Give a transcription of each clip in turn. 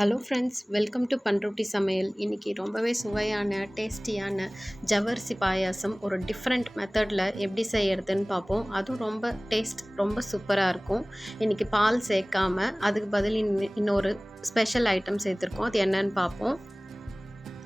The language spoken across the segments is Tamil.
Hello friends welcome to Panruti Samayal இன்றைக்கி ரொம்பவே சுவையான டேஸ்டியான ஜவரிசி பாயாசம் ஒரு டிஃப்ரெண்ட் மெத்தடில் எப்படி செய்யறதுன்னு பார்ப்போம். அதுவும் ரொம்ப டேஸ்ட் ரொம்ப சூப்பராக இருக்கும். இன்றைக்கி பால் சேர்க்காமல் அதுக்கு பதில் இன்னொரு ஸ்பெஷல் ஐட்டம் சேர்த்துருக்கோம். அது என்னன்னு பார்ப்போம்.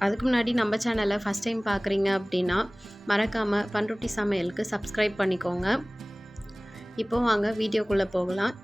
அதுக்கு முன்னாடி நம்ம சேனலை ஃபஸ்ட் டைம் பார்க்குறீங்க அப்படின்னா மறக்காமல் பண்ருட்டி சமையலுக்கு சப்ஸ்கிரைப் பண்ணிக்கோங்க. இப்போ வாங்க வீடியோக்குள்ளே போகலாம்.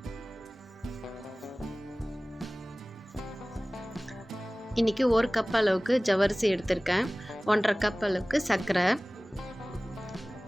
இன்றைக்கி ஒரு கப் அளவுக்கு ஜவரிசி எடுத்திருக்கேன். ஒன்றரை கப் அளவுக்கு சர்க்கரை.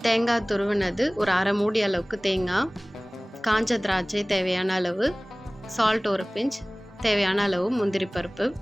தேங்காய் துருவினது ஒரு அரை மூடி அளவுக்கு தேங்காய். காஞ்ச திராட்சை தேவையான அளவு. சால்ட் ஒரு பிஞ்ச். தேவையான அளவு முந்திரி பருப்பு.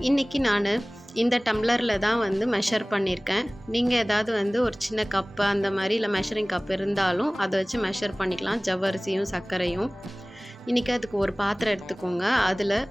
இன்றைக்கி நான் இந்த டம்ளரில் தான் வந்து மெஷர் பண்ணியிருக்கேன். நீங்கள் ஏதாவது வந்து ஒரு சின்ன கப்பு அந்த மாதிரி இல்லை மெஷரிங் கப் இருந்தாலும் அதை வச்சு மெஷர் பண்ணிக்கலாம். ஜவ்வரிசியும் சர்க்கரையும். இன்றைக்கி அதுக்கு ஒரு பாத்திரம் எடுத்துக்கோங்க. அதில்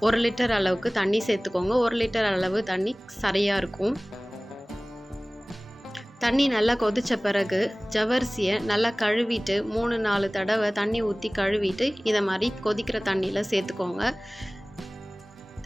ஒரு லிட்டர் அளவுக்கு தண்ணி சேர்த்துக்கோங்க. ஒரு லிட்டர் அளவு தண்ணி சரியாக இருக்கும். தண்ணி நல்லா கொதித்த பிறகு ஜவரிசியை நல்லா கழுவிட்டு மூணு நாலு தடவை தண்ணி ஊற்றி கழுவிட்டு இதை மாதிரி கொதிக்கிற தண்ணியில் சேர்த்துக்கோங்க.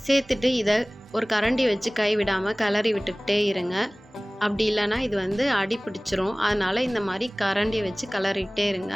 சேர்த்துட்டு இதை ஒரு கரண்டி வச்சு கை விடாமல் கிளறி விட்டுக்கிட்டே இருங்க. அப்படி இல்லைன்னா இது வந்து அடி பிடிச்சிரும் அதனால் இந்த மாதிரி கரண்டி வச்சு கிளறிட்டே இருங்க.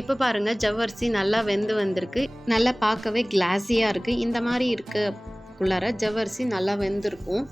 இப்போ பாருங்கள் ஜவ்வரிசி நல்லா வெந்து வந்திருக்கு. நல்லா பார்க்கவே கிளாஸியாக இருக்குது இந்த மாதிரி இருக்கக்குள்ளார ஜவ்வரிசி நல்லா வெந்திருக்கும்.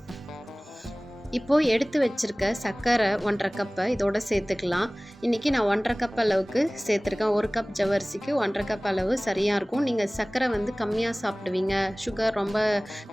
இப்போது எடுத்து வச்சிருக்க சர்க்கரை ஒன்றரை கப்பை இதோட சேர்த்துக்கலாம். இன்றைக்கி நான் ஒன்றரை கப் அளவுக்கு சேர்த்துருக்கேன். ஒரு கப் ஜவ்வரிசிக்கு ஒன்றரை கப் அளவு சரியாக இருக்கும். நீங்கள் சர்க்கரை வந்து கம்மியாக சாப்பிடுவீங்க சுகர் ரொம்ப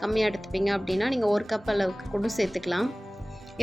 கம்மியாக எடுத்துப்பீங்க அப்படின்னா நீங்கள் ஒரு கப் அளவுக்கு கூட சேர்த்துக்கலாம்.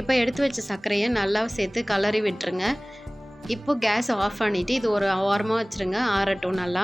இப்போ எடுத்து வச்ச சர்க்கரையை நல்லா சேர்த்து கலரி விட்டுருங்க. இப்போ கேஸ் ஆஃப் பண்ணிவிட்டு இது ஒரு ஓரமாக வச்சுருங்க ஆறட்டும் நல்லா.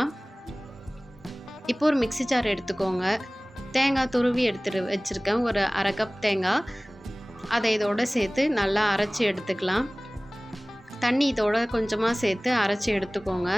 இப்போ ஒரு மிக்ஸி ஜார் எடுத்துக்கோங்க. தேங்காய் துருவி எடுத்துட்டு வச்சுருக்கேன். ஒரு அரை கப் தேங்காய். அதை இதோட சேர்த்து நல்லா அரைச்சி எடுத்துக்கலாம். தண்ணி இதோட கொஞ்சமாக சேர்த்து அரைச்சி எடுத்துக்கோங்க.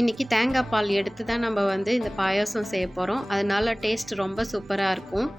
இன்றைக்கி தேங்காய் பால் எடுத்து தான் நம்ம வந்து இந்த பாயாசம் செய்ய போகிறோம் அதனால டேஸ்ட் ரொம்ப சூப்பராக இருக்கும்.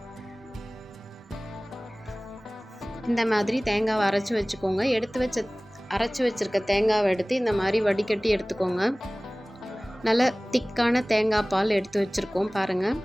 இந்த மாதிரி தேங்காவை அரைச்சி வச்சுக்கோங்க. எடுத்து வச்ச அரைச்சி வச்சுருக்க தேங்காவை எடுத்து இந்த மாதிரி வடிகட்டி எடுத்துக்கோங்க. நல்ல திக்கான தேங்காய் பால் எடுத்து வச்சுருக்கோம் பாருங்கள்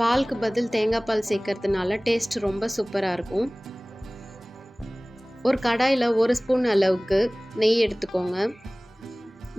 பாலுக்கு பதில் தேங்காய் பால் சேர்க்கறதுனால டேஸ்ட் ரொம்ப சூப்பராக இருக்கும். ஒரு கடாயில் ஒரு ஸ்பூன் அளவுக்கு நெய் எடுத்துக்கோங்க.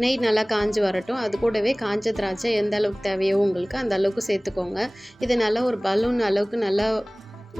நெய் நல்லா காஞ்சி வரட்டும். அது கூடவே காஞ்ச திராட்சை எந்த அளவுக்கு தேவையோ உங்களுக்கு அந்த அளவுக்கு சேர்த்துக்கோங்க. இது நல்லா ஒரு பலூன் அளவுக்கு நல்லா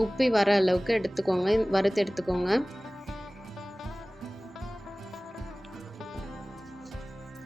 உப்பி வர அளவுக்கு எடுத்துக்கோங்க. வறுத்து எடுத்துக்கோங்க.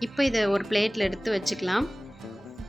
இப்போ இதை ஒரு பிளேட்டில் எடுத்து வச்சுக்கலாம்.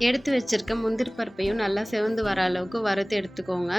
எடுத்து வச்சிருக்க முந்திரி பருப்பையும் நல்லா செவந்து வர அளவுக்கு வறுத்து எடுத்துக்கோங்க.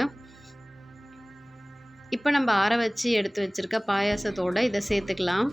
இப்போ நம்ம ஆற வச்சு எடுத்து வச்சிருக்க பாயாசத்தோடு இதை சேர்த்துக்கலாம்.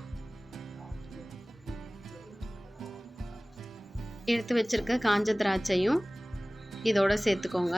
எடுத்து வச்சிருக்க காஞ்ச திராட்சையும் இதோடு சேர்த்துக்கோங்க.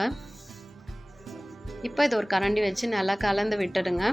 இப்போ இது ஒரு கரண்டி வச்சு நல்லா கலந்து விட்டுடுங்க.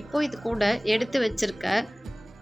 இப்போ இது கூட எடுத்து வச்சிருக்க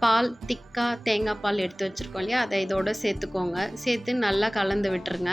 பால் திக்கா தேங்காய் பால் எடுத்து வச்சுருக்கோம் இல்லையா? அதை இதோட சேர்த்துக்கோங்க. சேர்த்து நல்லா கலந்து விட்டுருங்க.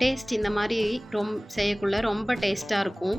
டேஸ்ட் இந்த மாதிரி ரொம் செய்யக்குள்ள ரொம்ப டேஸ்ட்டாக இருக்கும்.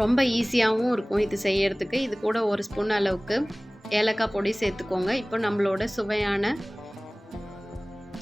ரொம்ப ஈஸியாகவும் இருக்கும் இது செய்யறதுக்கு. இது கூட ஒரு ஸ்பூன் அளவுக்கு ஏலக்காய் பொடி சேர்த்துக்கோங்க. இப்போ நம்மளோட சுவையான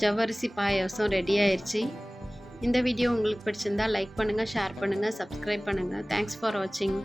ஜவ்வரிசி பாயாசம் ரெடி ஆயிடுச்சு இந்த வீடியோ உங்களுக்கு பிடிச்சிருந்தா லைக் பண்ணுங்கள் ஷேர் பண்ணுங்கள் சப்ஸ்கிரைப் பண்ணுங்கள் தேங்க்ஸ் ஃபார் வாட்சிங்